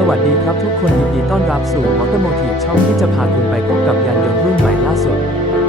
สวัสดีครับทุกคนยินดีต้อนรับสู่มอเตอร์โมทีช่องที่จะพาคุณไปพบกับยานยนต์รุ่นใหม่ล่าสุด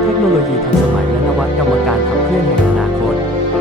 เทคโนโลยีทันสมัยและนวัตกรรมการขับเคลื่อนแห่งอนาคต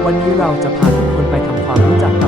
วันนี้เราจะพาทุกคนไปทำความรู้จักกับ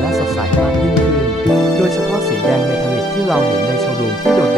และสดใสมากยิ่งขึ้น โดยเฉพาะสีแดงเมทัลลิกที่เราเห็นในโชว์รูมที่โดด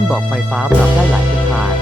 นบอกไฟฟ้าปรับได้หลายทิศทาง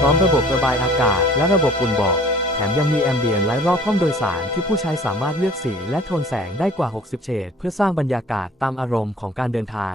พร้อมระบบระบายอากาศ และระบบอุ่นเบอกแถมยังมีแอมเบียนไลท์รอบห้องโดยสารที่ผู้ใช้สามารถเลือกสีและโทนแสงได้กว่า 60 เฉดเพื่อสร้างบรรยากาศตามอารมณ์ของการเดินทาง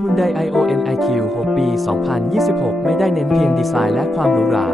Hyundai ION IQ 6 ปี 2026 ไม่ได้เน้นเพียงดีไซน์และความหรูหรา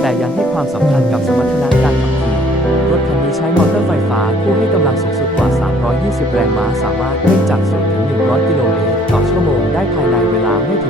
แต่ยังให้ความสำคัญกับสมรรถนะการขับขี่ รถคันนี้ใช้มอเตอร์ไฟฟ้าคู่ให้กำลังสูงสุดกว่า 320 แรงม้า สามารถเร่งจาก0ถึง 100 กิโลเมตรต่อชั่วโมงได้ภายในเวลาไม่ถึง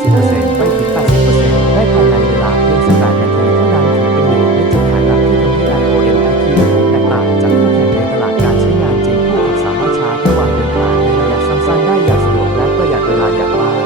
80%ถึง 80%ได้ภายในเวลาเพียง 18 นาทีเท่านั้นถือเป็นหนึ่งในจุดขายหลักที่ทำให้ IOE IQ แตกต่างจากคู่แข่งในตลาดการใช้งานจริงผู้ขับสามารถชาร์จระหว่างเดินทางในระยะสั้นได้อย่างสะดวกและประหยัดเวลาอย่างมาก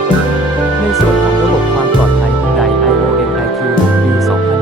ในส่วนของระบบความปลอดภัย Hyundai IOMIQ ปี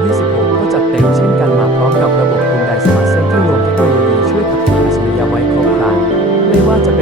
226 ก็จัดเต็มเช่นกันมาพร้อมกับระบบ Hyundai Smart Sensor รวมเทคโนโลยีช่วยขับขี่อัจฉริยไว้ครบครันไม่ว่าจะเป็น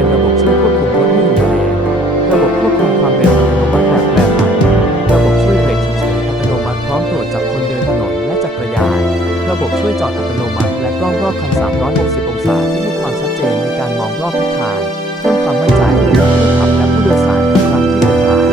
บบช่วยจอดอัตโนมัติ และกล้องรอบคัน 360 องศาที่ให้ความชัดเจนในการมองรอบทิศทางเพิ่มความมั่นใจให้กับผู้ขับและผู้โดยสารทุกครั้งที่เดินทาง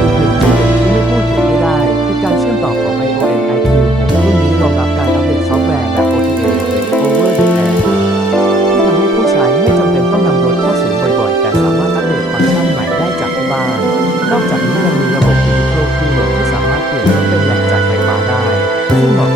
อีกหนึ่งจุดที่ไม่พูดถึงไม่ได้คือการเชื่อมต่อของ ION IQ ของรุ่นนี้รองรับการอัปเดตซอฟต์แวร์แบบ OTA หรือ Over the Air ที่ทำให้ผู้ใช้ไม่จำเป็นต้องนำรถเข้าศูนย์บ่อยๆ แต่สามารถอัปเดตฟังก์ชันใหม่ได้จากที่บ้าน นอกจากนี้ยังมีระบบ Digital Keyload ที่สามารถเปลี่ยนรถเป็นแหล่งจ่ายไฟฟ้าได้ซึ่งเหมาะ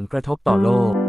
ผลกระทบต่อโลก